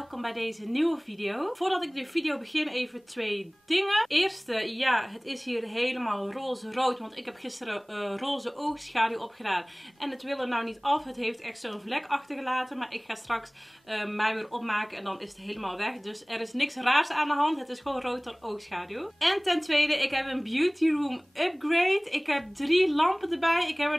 welkom bij deze nieuwe video. Voordat ik de video begin even twee dingen. Eerste, ja, het is hier helemaal roze-rood, want ik heb gisteren uh, roze oogschaduw opgedaan. En het wil er nou niet af, het heeft echt zo'n vlek achtergelaten, maar ik ga straks uh, mij weer opmaken en dan is het helemaal weg. Dus er is niks raars aan de hand, het is gewoon rood door oogschaduw. En ten tweede, ik heb een beauty room upgrade. Ik heb drie lampen erbij. Ik heb er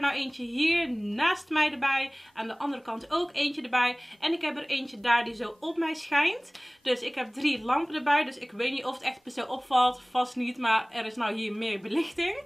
nou eentje hier naast mij erbij, aan de andere kant ook eentje erbij. En ik heb er eentje daar die zo op mij schijnt. Dus ik heb drie lampen erbij. Dus ik weet niet of het echt per se opvalt. Vast niet, maar er is nou hier meer belichting.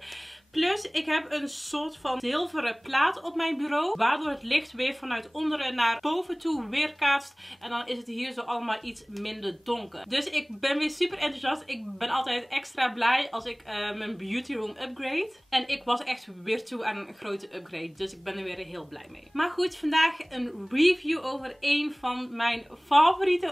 Plus ik heb een soort van zilveren plaat op mijn bureau. Waardoor het licht weer vanuit onderen naar boven toe weerkaatst. En dan is het hier zo allemaal iets minder donker. Dus ik ben weer super enthousiast. Ik ben altijd extra blij als ik uh, mijn beauty room upgrade. En ik was echt weer toe aan een grote upgrade. Dus ik ben er weer heel blij mee. Maar goed, vandaag een review over een van mijn favoriete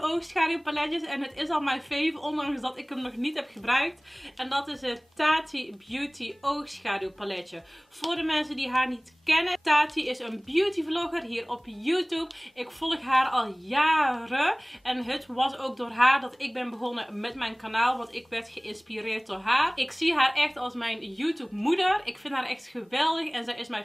oogschaduwpaletjes. En het is al mijn fave, ondanks dat ik hem nog niet heb gebruikt. En dat is het Tati Beauty oogschaduw paletje. Voor de mensen die haar niet kennen. Tati is een beauty vlogger hier op YouTube. Ik volg haar al jaren. En het was ook door haar dat ik ben begonnen met mijn kanaal. Want ik werd geïnspireerd door haar. Ik zie haar echt als mijn YouTube moeder. Ik vind haar echt geweldig. En zij is mijn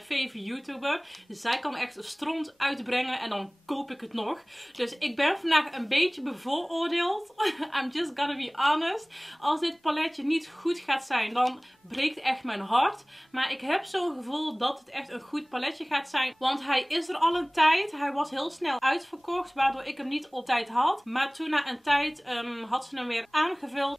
favorite YouTuber. zij kan echt stront uitbrengen. En dan koop ik het nog. Dus ik ben vandaag een beetje bevooroordeeld. I'm just gonna be honest. Als dit paletje niet goed gaat zijn, dan breekt echt mijn hart. Maar ik heb zo'n gevoel dat het echt een goed paletje gaat zijn. Want hij is er al een tijd. Hij was heel snel uitverkocht. Waardoor ik hem niet op tijd had. Maar toen na een tijd um, had ze hem weer aangevuld.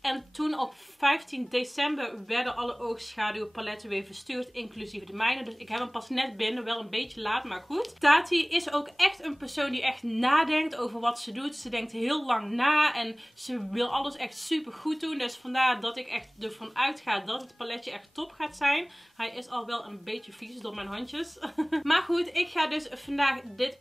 En toen op 15 december werden alle oogschaduwpaletten weer verstuurd. Inclusief de mijne. Dus ik heb hem pas net binnen. Wel een beetje laat, maar goed. Tati is ook echt een persoon die echt nadenkt over wat ze doet. Ze denkt heel lang na. En ze wil alles echt super goed doen. Dus vandaar dat ik echt ervan uitga dat het paletje echt top gaat zijn. Hij is al wel een beetje vies door mijn handjes. maar goed, ik ga dus vandaag dit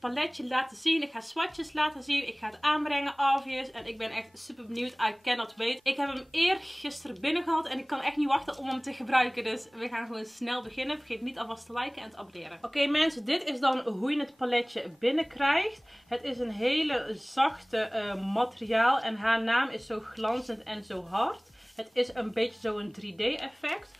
paletje laten zien. Ik ga swatches laten zien. Ik ga het aanbrengen, obvious. En ik ben echt super benieuwd. I cannot wait. Ik heb hem eergisteren binnen gehad. En ik kan echt niet wachten om hem te gebruiken. Dus we gaan gewoon snel beginnen. Vergeet niet alvast te liken en te abonneren. Oké mensen, dit is dan hoe je het paletje binnenkrijgt. Het is een hele zachte uh, materiaal. En haar naam is zo glanzend en zo hard. Het is een beetje zo'n 3D effect.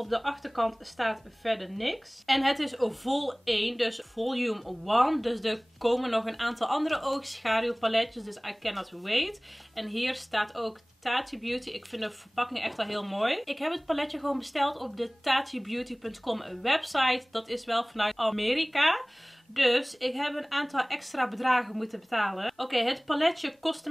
Op de achterkant staat verder niks. En het is vol 1, dus volume 1. Dus er komen nog een aantal andere oogschaduwpaletjes, dus I cannot wait. En hier staat ook Tati Beauty. Ik vind de verpakking echt al heel mooi. Ik heb het paletje gewoon besteld op de tatibeauty.com website. Dat is wel vanuit Amerika. Dus ik heb een aantal extra bedragen moeten betalen. Oké, het paletje kostte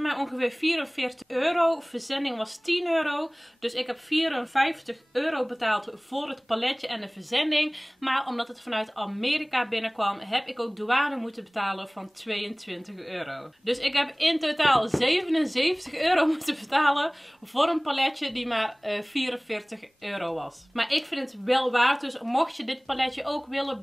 mij ongeveer 44 euro. Verzending was 10 euro. Dus ik heb 54 euro betaald voor het paletje en de verzending. Maar omdat het vanuit Amerika binnenkwam, heb ik ook douane moeten betalen van 22 euro. Dus ik heb in totaal 77 euro moeten betalen voor een paletje die maar uh, eh, 44 euro was. Maar ik vind het wel waard. Dus mocht je dit paletje ook willen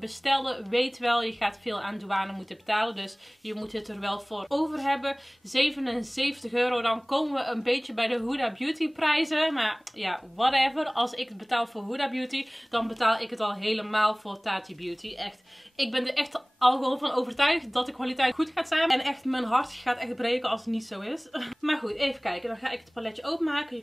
bestellen, weet wel, je gaat aan douane moeten betalen. Dus je moet het er wel voor over hebben. 77 euro, dan komen we een beetje bij de Huda Beauty prijzen. Maar ja, whatever. Als ik het betaal voor Huda Beauty, dan betaal ik het al helemaal voor Tati Beauty. Echt, ik ben er echt al gewoon van overtuigd dat de kwaliteit goed gaat zijn. En echt, mijn hart gaat echt breken als het niet zo is. Maar goed, even kijken. Dan ga ik het paletje openmaken. Je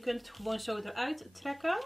kunt het gewoon zo eruit trekken.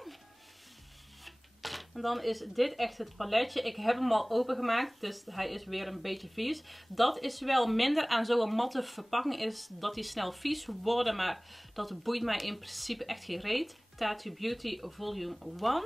En dan is dit echt het paletje. Ik heb hem al opengemaakt, dus hij is weer een beetje vies. Dat is wel minder aan zo'n matte verpakking, is dat hij snel vies worden. Maar dat boeit mij in principe echt geen reet. Tattoo Beauty Volume 1. En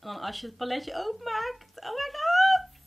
dan als je het paletje openmaakt, oh my god!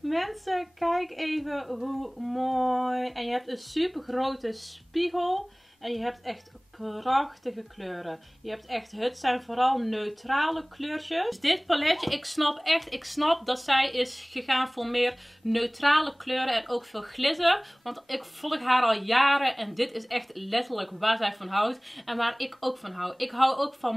Mensen, kijk even hoe mooi. En je hebt een super grote spiegel. En je hebt echt prachtige kleuren. Je hebt echt, het zijn vooral neutrale kleurtjes. Dus dit paletje, ik snap echt, ik snap dat zij is gegaan voor meer neutrale kleuren en ook veel glitter. Want ik volg haar al jaren en dit is echt letterlijk waar zij van houdt. En waar ik ook van hou. Ik hou ook van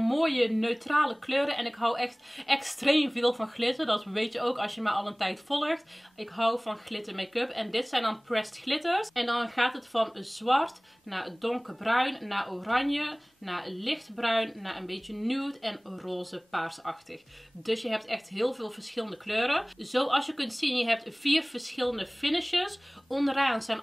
mooie neutrale kleuren en ik hou echt extreem veel van glitter. Dat weet je ook als je me al een tijd volgt. Ik hou van glitter make-up en dit zijn dan pressed glitters. En dan gaat het van zwart naar donkerbruin naar oranje oranje naar lichtbruin, naar een beetje nude en roze paarsachtig. Dus je hebt echt heel veel verschillende kleuren. Zoals je kunt zien, je hebt vier verschillende finishes. Onderaan zijn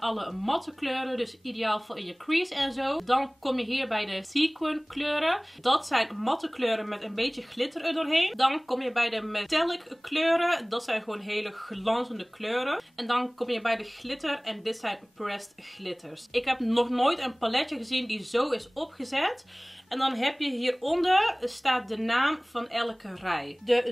alle matte kleuren, dus ideaal voor in je crease en zo. Dan kom je hier bij de sequin kleuren. Dat zijn matte kleuren met een beetje glitter er doorheen. Dan kom je bij de metallic kleuren. Dat zijn gewoon hele glanzende kleuren. En dan kom je bij de glitter en dit zijn pressed glitters. Ik heb nog nooit een paletje gezien die zo is opgezet. En dan heb je hieronder staat de naam van elke rij. De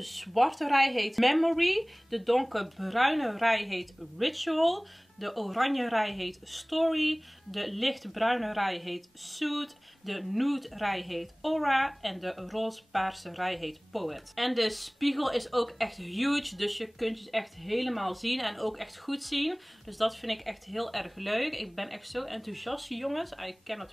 zwarte rij heet Memory. De donkerbruine rij heet Ritual. De oranje rij heet Story. De lichtbruine rij heet Suit. De nude rij heet Aura. En de roze-paarse rij heet Poet. En de spiegel is ook echt huge. Dus je kunt je echt helemaal zien. En ook echt goed zien. Dus dat vind ik echt heel erg leuk. Ik ben echt zo enthousiast jongens. I cannot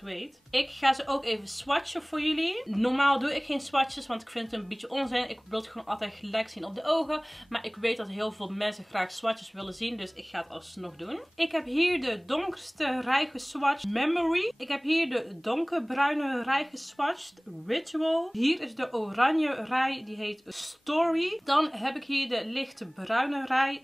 wait. Ik ga ze ook even swatchen voor jullie. Normaal doe ik geen swatches. Want ik vind het een beetje onzin. Ik wil het gewoon altijd gelijk zien op de ogen. Maar ik weet dat heel veel mensen graag swatches willen zien. Dus ik ga het alsnog doen. Ik heb hier de donkerste rij geswatcht. Memory. Ik heb hier de donkerbruine bruine rij geswatcht. Ritual. Hier is de oranje rij. Die heet Story. Dan heb ik hier de lichte bruine rij.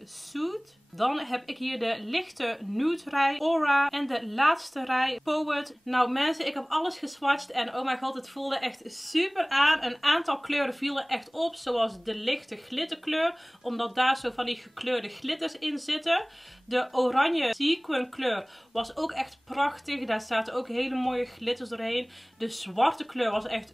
Suit. Dan heb ik hier de lichte nude rij, Aura. En de laatste rij, Poet. Nou mensen, ik heb alles geswatcht en oh mijn god, het voelde echt super aan. Een aantal kleuren vielen echt op, zoals de lichte glitterkleur. Omdat daar zo van die gekleurde glitters in zitten. De oranje sequin kleur was ook echt prachtig. Daar zaten ook hele mooie glitters doorheen. De zwarte kleur was echt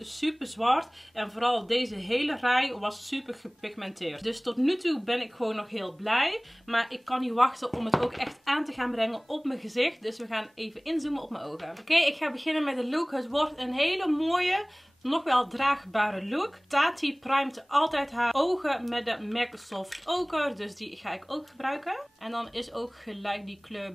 super zwart. En vooral deze hele rij was super gepigmenteerd. Dus tot nu toe ben ik gewoon nog heel blij. Maar ik kan niet wachten om het ook echt aan te gaan brengen op mijn gezicht. Dus we gaan even inzoomen op mijn ogen. Oké, ik ga beginnen met de look. Het wordt een hele mooie nog wel draagbare look. Tati primet altijd haar ogen met de MAC Soft Ochre. Dus die ga ik ook gebruiken. En dan is ook gelijk die kleur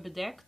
bedekt.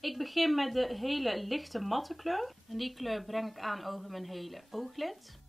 Ik begin met de hele lichte matte kleur. En die kleur breng ik aan over mijn hele ooglid.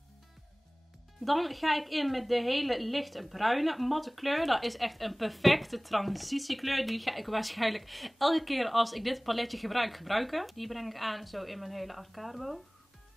Dan ga ik in met de hele lichte bruine matte kleur. Dat is echt een perfecte transitiekleur. Die ga ik waarschijnlijk elke keer als ik dit paletje gebruik, gebruiken. Die breng ik aan zo in mijn hele arcadeboog.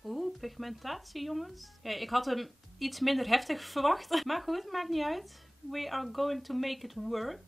Oeh, pigmentatie jongens. ik had hem iets minder heftig verwacht. Maar goed, maakt niet uit. We are going to make it work.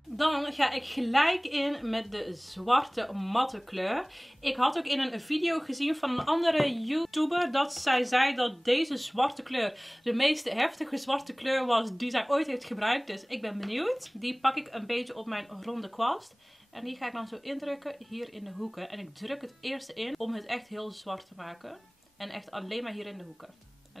Dan ga ik gelijk in met de zwarte matte kleur. Ik had ook in een video gezien van een andere YouTuber dat zij zei dat deze zwarte kleur de meest heftige zwarte kleur was die zij ooit heeft gebruikt. Dus ik ben benieuwd. Die pak ik een beetje op mijn ronde kwast. En die ga ik dan zo indrukken hier in de hoeken. En ik druk het eerst in om het echt heel zwart te maken. En echt alleen maar hier in de hoeken. En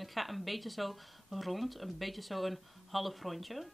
ik ga een beetje zo rond, een beetje zo een half rondje.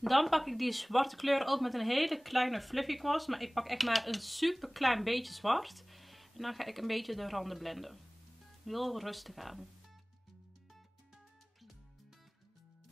Dan pak ik die zwarte kleur ook met een hele kleine fluffy kwast. Maar ik pak echt maar een super klein beetje zwart. En dan ga ik een beetje de randen blenden. Heel rustig aan.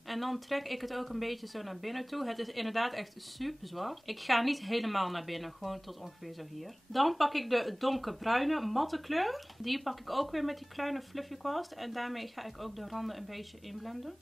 En dan trek ik het ook een beetje zo naar binnen toe. Het is inderdaad echt super zwart. Ik ga niet helemaal naar binnen, gewoon tot ongeveer zo hier. Dan pak ik de donkerbruine matte kleur. Die pak ik ook weer met die kleine fluffy kwast. En daarmee ga ik ook de randen een beetje inblenden.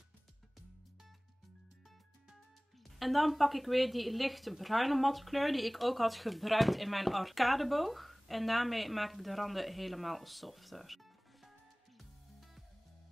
En dan pak ik weer die lichte bruine matte kleur die ik ook had gebruikt in mijn arcadeboog. En daarmee maak ik de randen helemaal softer.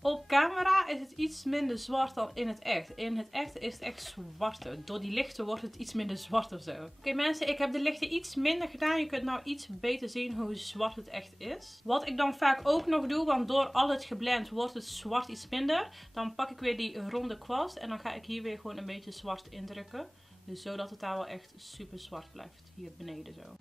Op camera is het iets minder zwart dan in het echt. In het echt is het echt zwarter. Door die lichten wordt het iets minder zwart of zo. Oké mensen, ik heb de lichten iets minder gedaan. Je kunt nou iets beter zien hoe zwart het echt is. Wat ik dan vaak ook nog doe, want door al het geblend wordt het zwart iets minder. Dan pak ik weer die ronde kwast en dan ga ik hier weer gewoon een beetje zwart indrukken. Dus zodat het daar wel echt super zwart blijft. Hier beneden zo.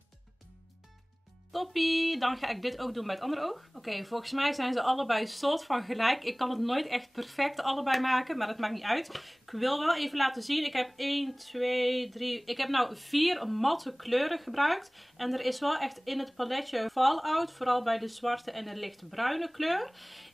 Toppie! Dan ga ik dit ook doen bij het andere oog. Oké, volgens mij zijn ze allebei soort van gelijk. Ik kan het nooit echt perfect allebei maken, maar dat maakt niet uit. Ik wil wel even laten zien. Ik heb 1, 2, 3... Ik heb nou vier matte kleuren gebruikt. En er is wel echt in het paletje fallout. Vooral bij de zwarte en de lichtbruine kleur.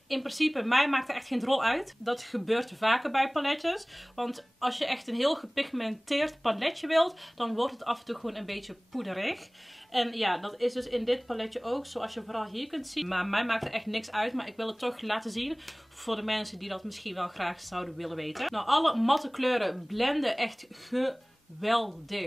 In principe, mij maakt er echt geen rol uit. Dat gebeurt vaker bij paletjes. Want als je echt een heel gepigmenteerd paletje wilt, dan wordt het af en toe gewoon een beetje poederig. En ja, dat is dus in dit paletje ook, zoals je vooral hier kunt zien. Maar mij maakt er echt niks uit, maar ik wil het toch laten zien voor de mensen die dat misschien wel graag zouden willen weten. Nou, alle matte kleuren blenden echt geweldig.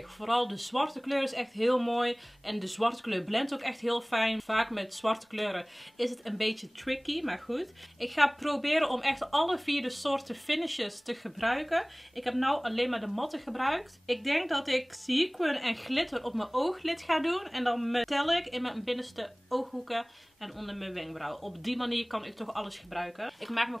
Vooral de zwarte kleur is echt heel mooi. En de zwarte kleur blendt ook echt heel fijn. Vaak met zwarte kleuren is het een beetje tricky, maar goed. Ik ga proberen om echt alle vier de soorten finishes te gebruiken. Ik heb nou alleen maar de matte gebruikt. Ik denk dat ik sequin en glitter op mijn ooglid ga doen. En dan metallic in mijn binnenste ooghoeken en onder mijn wenkbrauw. Op die manier kan ik toch alles gebruiken. Ik maak mijn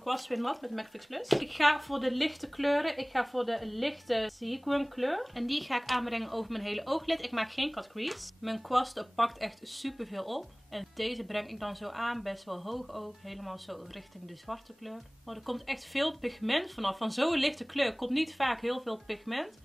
kwast weer nat met MAC Fix Plus. Ik ga voor de lichte kleuren. Ik ga voor de lichte sequin kleur. En die ga ik aanbrengen over mijn hele ooglid. Ik maak geen cut crease. Mijn kwast pakt echt super veel op. En deze breng ik dan zo aan, best wel hoog ook. Helemaal zo richting de zwarte kleur. Oh, er komt echt veel pigment vanaf. Van zo'n lichte kleur komt niet vaak heel veel pigment.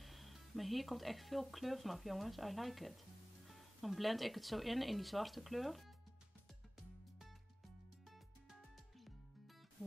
Maar hier komt echt veel kleur vanaf, jongens. I like it. Dan blend ik het zo in, in die zwarte kleur.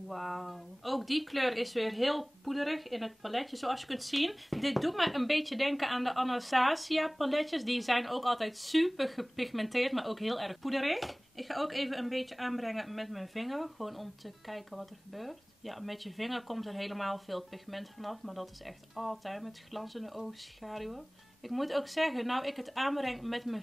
Wauw. Ook die kleur is weer heel poederig in het paletje zoals je kunt zien. Dit doet me een beetje denken aan de Anastasia paletjes. Die zijn ook altijd super gepigmenteerd, maar ook heel erg poederig. Ik ga ook even een beetje aanbrengen met mijn vinger. Gewoon om te kijken wat er gebeurt. Ja, met je vinger komt er helemaal veel pigment vanaf. Maar dat is echt altijd met glanzende oogschaduwen. Ik moet ook zeggen, nou ik het aanbreng met mijn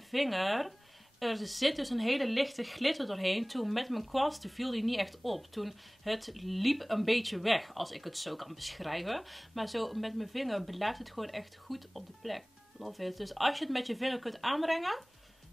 vinger er zit dus een hele lichte glitter doorheen. Toen met mijn kwast viel die niet echt op. Toen het liep een beetje weg, als ik het zo kan beschrijven. Maar zo met mijn vinger blijft het gewoon echt goed op de plek. Love it. Dus als je het met je vinger kunt aanbrengen,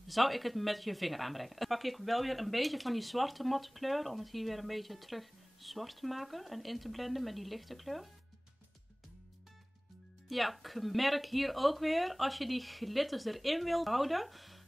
zou ik het met je vinger aanbrengen. Dan pak ik wel weer een beetje van die zwarte matte kleur. Om het hier weer een beetje terug zwart te maken. En in te blenden met die lichte kleur. Ja, ik merk hier ook weer, als je die glitters erin wilt houden,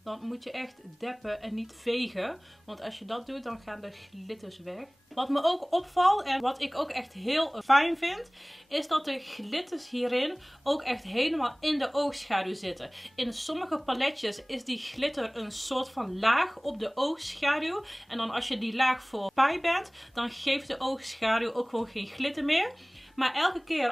dan moet je echt deppen en niet vegen. Want als je dat doet, dan gaan de glitters weg. Wat me ook opvalt en wat ik ook echt heel fijn vind, is dat de glitters hierin ook echt helemaal in de oogschaduw zitten. In sommige paletjes is die glitter een soort van laag op de oogschaduw. En dan als je die laag voorbij bent, dan geeft de oogschaduw ook gewoon geen glitter meer. Maar elke keer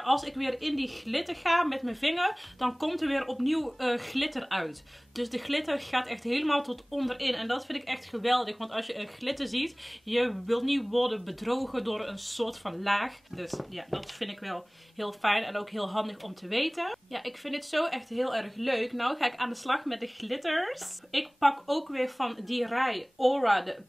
als ik weer in die glitter ga met mijn vinger, dan komt er weer opnieuw uh, glitter uit. Dus de glitter gaat echt helemaal tot onderin. En dat vind ik echt geweldig. Want als je een glitter ziet, je wilt niet worden bedrogen door een soort van laag. Dus ja, dat vind ik wel heel fijn en ook heel handig om te weten. Ja, ik vind het zo echt heel erg leuk. Nou ga ik aan de slag met de glitters. Ik pak ook weer van die rij Aura de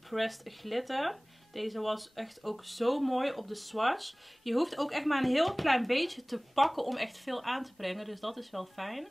Pressed Glitter. Deze was echt ook zo mooi op de swatch. Je hoeft ook echt maar een heel klein beetje te pakken om echt veel aan te brengen. Dus dat is wel fijn.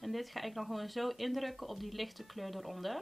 En dit ga ik dan gewoon zo indrukken op die lichte kleur eronder.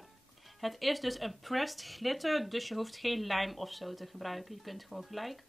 Het is dus een pressed glitter, dus je hoeft geen lijm of zo te gebruiken. Je kunt het gewoon gelijk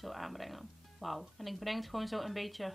zo aanbrengen. Wauw. En ik breng het gewoon zo een beetje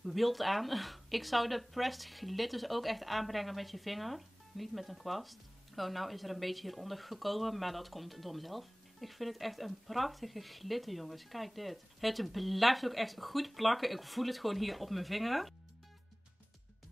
wild aan. Ik zou de pressed glitters ook echt aanbrengen met je vinger. Niet met een kwast. Oh, nou is er een beetje hieronder gekomen, maar dat komt door mezelf. Ik vind het echt een prachtige glitter, jongens. Kijk dit. Het blijft ook echt goed plakken. Ik voel het gewoon hier op mijn vinger.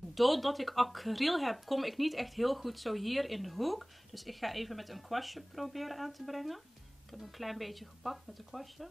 Doordat ik acryl heb, kom ik niet echt heel goed zo hier in de hoek. Dus ik ga even met een kwastje proberen aan te brengen. Ik heb een klein beetje gepakt met een kwastje.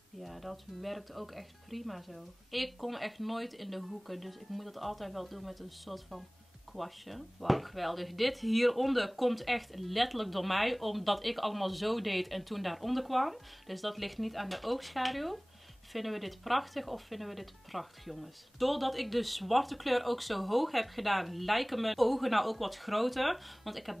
Ja, dat werkt ook echt prima zo. Ik kom echt nooit in de hoeken, dus ik moet dat altijd wel doen met een soort van kwastje. Wauw, geweldig. Dit hieronder komt echt letterlijk door mij. Omdat ik allemaal zo deed en toen daaronder kwam. Dus dat ligt niet aan de oogschaduw. Vinden we dit prachtig of vinden we dit prachtig jongens? Doordat ik de zwarte kleur ook zo hoog heb gedaan, lijken mijn ogen nou ook wat groter. Want ik heb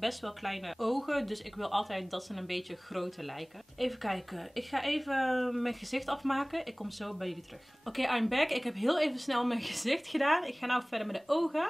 best wel kleine ogen, dus ik wil altijd dat ze een beetje groter lijken. Even kijken. Ik ga even mijn gezicht afmaken. Ik kom zo bij jullie terug. Oké, I'm back. Ik heb heel even snel mijn gezicht gedaan. Ik ga nou verder met de ogen.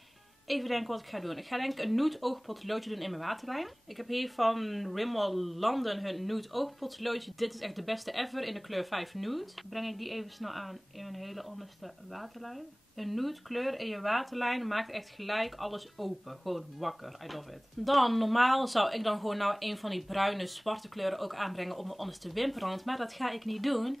Even denken wat ik ga doen. Ik ga denk ik een nude oogpotloodje doen in mijn waterlijn. Ik heb hier van Rimmel London hun nude oogpotloodje. Dit is echt de beste ever in de kleur 5 nude. Breng ik die even snel aan in mijn hele onderste waterlijn. Een nude kleur in je waterlijn maakt echt gelijk alles open. Gewoon wakker. I love it. Dan, normaal zou ik dan gewoon nou een van die bruine zwarte kleuren ook aanbrengen op mijn onderste wimperrand. Maar dat ga ik niet doen.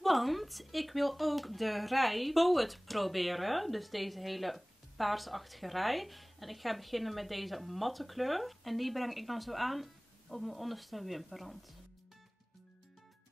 Want ik wil ook de rij Poet proberen. Dus deze hele paarsachtige rij. En ik ga beginnen met deze matte kleur. En die breng ik dan zo aan op mijn onderste wimperrand.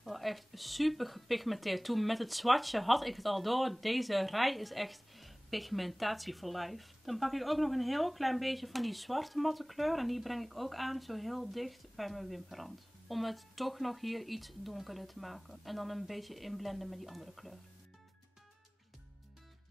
Wel echt super gepigmenteerd. Toen met het swatchen had ik het al door. Deze rij is echt pigmentatie for life. Dan pak ik ook nog een heel klein beetje van die zwarte matte kleur. En die breng ik ook aan zo heel dicht bij mijn wimperrand. Om het toch nog hier iets donkerder te maken. En dan een beetje inblenden met die andere kleur.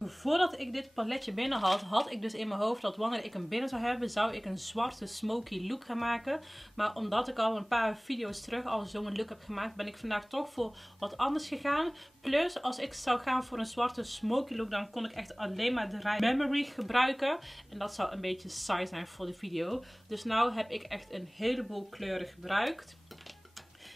Voordat ik dit paletje binnen had, had ik dus in mijn hoofd dat wanneer ik hem binnen zou hebben, zou ik een zwarte smoky look gaan maken. Maar omdat ik al een paar video's terug al zo'n look heb gemaakt, ben ik vandaag toch voor wat anders gegaan. Plus, als ik zou gaan voor een zwarte smoky look, dan kon ik echt alleen maar de rij Memory gebruiken. En dat zou een beetje saai zijn voor de video. Dus nu heb ik echt een heleboel kleuren gebruikt.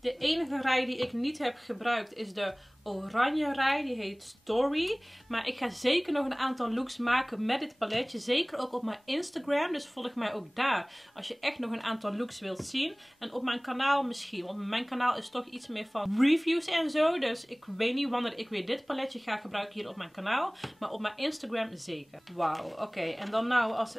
De enige rij die ik niet heb gebruikt is de oranje rij. Die heet Story. Maar ik ga zeker nog een aantal looks maken met dit paletje. Zeker ook op mijn Instagram. Dus volg mij ook daar. Als je echt nog een aantal looks wilt zien. En op mijn kanaal misschien. Want mijn kanaal is toch iets meer van reviews en zo. Dus ik weet niet wanneer ik weer dit paletje ga gebruiken hier op mijn kanaal. Maar op mijn Instagram zeker. Wauw. Oké. En dan nou als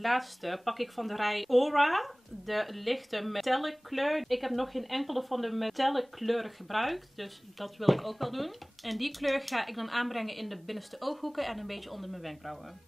laatste pak ik van de rij Aura. De lichte metallic kleur. Ik heb nog geen enkele van de metallic kleuren gebruikt. Dus dat wil ik ook wel doen. En die kleur ga ik dan aanbrengen in de binnenste ooghoeken en een beetje onder mijn wenkbrauwen.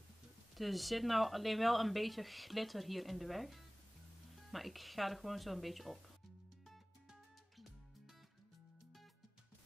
Er zit nou alleen wel een beetje glitter hier in de weg. Maar ik ga er gewoon zo een beetje op.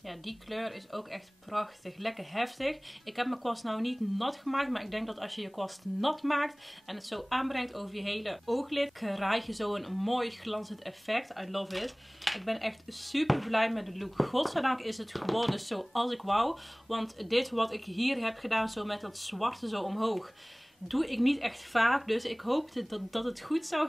Ja, die kleur is ook echt prachtig. Lekker heftig. Ik heb mijn kwast nou niet nat gemaakt. Maar ik denk dat als je je kwast nat maakt en het zo aanbrengt over je hele ooglid, krijg je zo een mooi glanzend effect. I love it. Ik ben echt super blij met de look. Godzijdank is het geworden zoals ik wou. Want dit wat ik hier heb gedaan, zo met dat zwarte zo omhoog, doe ik niet echt vaak. Dus ik hoopte dat, dat het goed zou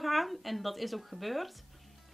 gaan. En dat is ook gebeurd.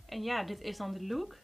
En ja, dit is dan de look.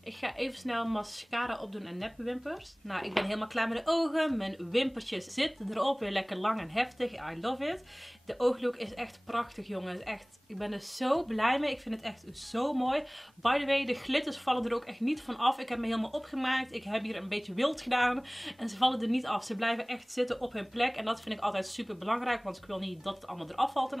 Ik ga even snel mascara opdoen en nepwimpers. Nou, ik ben helemaal klaar met de ogen. Mijn wimpertjes zitten erop. Weer lekker lang en heftig. I love it. De ooglook is echt prachtig, jongens. Echt, ik ben er zo blij mee. Ik vind het echt zo mooi. By the way, de glitters vallen er ook echt niet van af. Ik heb me helemaal opgemaakt. Ik heb hier een beetje wild gedaan. En ze vallen er niet af. Ze blijven echt zitten op hun plek. En dat vind ik altijd super belangrijk. Want ik wil niet dat het allemaal eraf valt en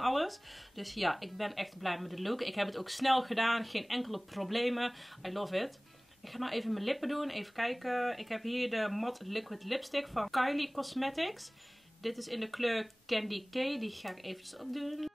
alles. Dus ja, ik ben echt blij met de look. Ik heb het ook snel gedaan. Geen enkele problemen. I love it. Ik ga nou even mijn lippen doen. Even kijken. Ik heb hier de Matte Liquid Lipstick van Kylie Cosmetics. Dit is in de kleur Candy K. Die ga ik eventjes opdoen.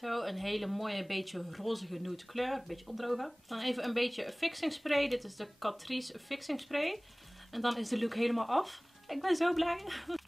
Zo, een hele mooie, beetje rozige nude kleur. Een beetje opdrogen. Dan even een beetje fixing spray. Dit is de Catrice fixing spray. En dan is de look helemaal af. Ik ben zo blij.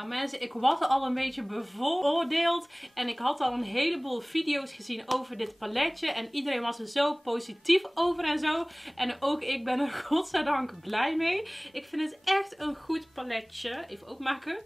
Nou mensen, ik was al een beetje bevooroordeeld. En ik had al een heleboel video's gezien over dit paletje. En iedereen was er zo positief over en zo. En ook ik ben er godzijdank blij mee. Ik vind het echt een goed paletje. Even opmaken.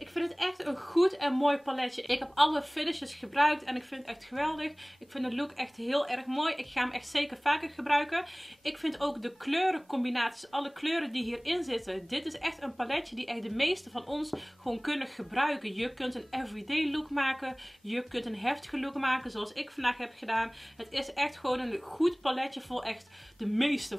Ik vind het echt een goed en mooi paletje. Ik heb alle finishes gebruikt en ik vind het echt geweldig. Ik vind de look echt heel erg mooi. Ik ga hem echt zeker vaker gebruiken. Ik vind ook de kleurencombinaties, alle kleuren die hierin zitten. Dit is echt een paletje die echt de meeste van ons gewoon kunnen gebruiken. Je kunt een everyday look maken. Je kunt een heftige look maken zoals ik vandaag heb gedaan. Het is echt gewoon een goed paletje voor echt de meeste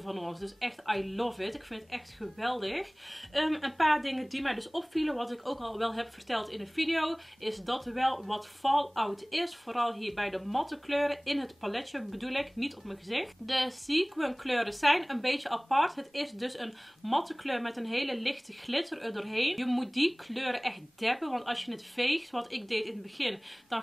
van ons. Dus echt I love it. Ik vind het echt geweldig. Um, een paar dingen die mij dus opvielen. Wat ik ook al wel heb verteld in de video, is dat wel wat fallout is. Vooral hier bij de matte kleuren in het paletje bedoel ik, niet op mijn gezicht. De sequin kleuren zijn een beetje apart. Het is dus een matte kleur met een hele lichte glitter er doorheen. Je moet die kleuren echt deppen, want als je het veegt, wat ik deed in het begin, dan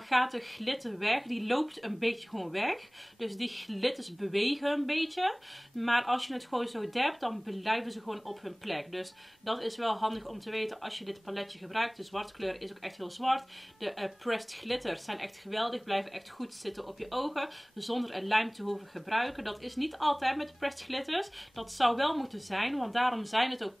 gaat de glitter weg. Die loopt een beetje gewoon weg. Dus die glitters bewegen een beetje. Maar als je het gewoon zo dept, dan blijven ze gewoon op hun plek. Dus dat is wel handig om te weten als je dit paletje gebruikt. De zwarte kleur is ook echt heel zwart. De uh, pressed glitters zijn echt geweldig. Blijven echt goed zitten op je ogen. Zonder een lijm te hoeven gebruiken. Dat is niet altijd met pressed glitters. Dat zou wel moeten zijn. Want daarom zijn het ook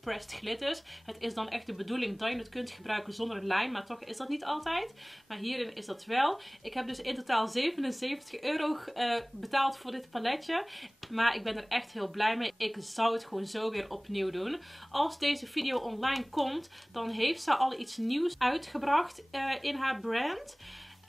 pressed glitters. Het is dan echt de bedoeling dat je het kunt gebruiken zonder lijm. Maar toch is dat niet altijd. Maar hierin is dat wel. Ik heb dus in totaal 77 euro uh, betaald voor dit paletje. Maar ik ben er echt heel blij mee. Ik zou het gewoon zo weer opnieuw doen. Als deze video online komt, dan heeft ze al iets nieuws uitgebracht uh, in haar brand.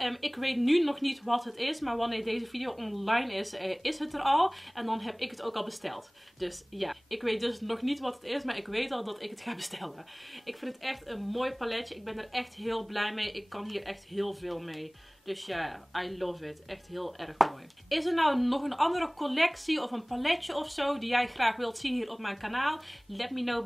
Um, ik weet nu nog niet wat het is, maar wanneer deze video online is, uh, is het er al. En dan heb ik het ook al besteld. Dus ja, ik weet dus nog niet wat het is, maar ik weet al dat ik het ga bestellen. Ik vind het echt een mooi paletje. Ik ben er echt heel blij mee. Ik kan hier echt heel veel mee. Dus ja, I love it. Echt heel erg mooi. Is er nou nog een andere collectie of een paletje of zo die jij graag wilt zien hier op mijn kanaal? Let me know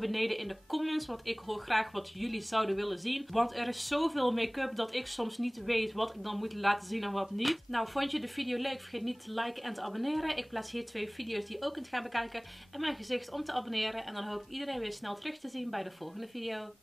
beneden in de comments, want ik hoor graag wat jullie zouden willen zien. Want er is zoveel make-up dat ik soms niet weet wat ik dan moet laten zien en wat niet. Nou, vond je de video leuk? Vergeet niet te liken en te abonneren. Ik plaats hier twee video's die je ook kunt gaan bekijken. En mijn gezicht om te abonneren. En dan hoop ik iedereen weer snel terug te zien bij de volgende video.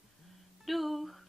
Doeg!